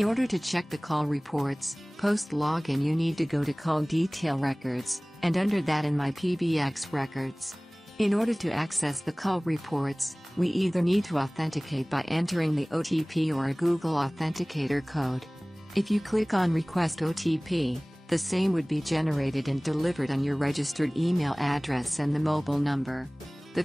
In order to check the call reports, post login you need to go to call detail records, and under that in MyPBX records. In order to access the call reports, we either need to authenticate by entering the OTP or a Google Authenticator code. If you click on Request OTP, the same would be generated and delivered on your registered email address and the mobile number. The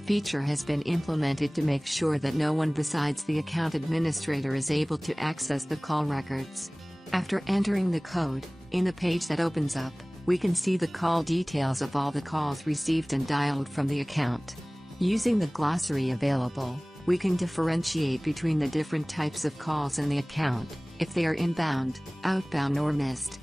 feature has been implemented to make sure that no one besides the account administrator is able to access the call records. After entering the code, in the page that opens up, we can see the call details of all the calls received and dialed from the account. Using the glossary available, we can differentiate between the different types of calls in the account, if they are inbound, outbound or missed.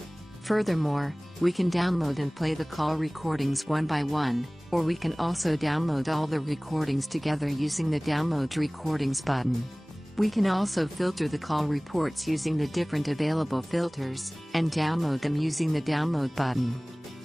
Furthermore, we can download and play the call recordings one by one, or we can also download all the recordings together using the Download Recordings button. We can also filter the call reports using the different available filters, and download them using the Download button.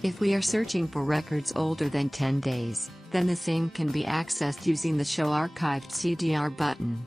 If we are searching for records older than 10 days, then the same can be accessed using the Show Archived CDR button.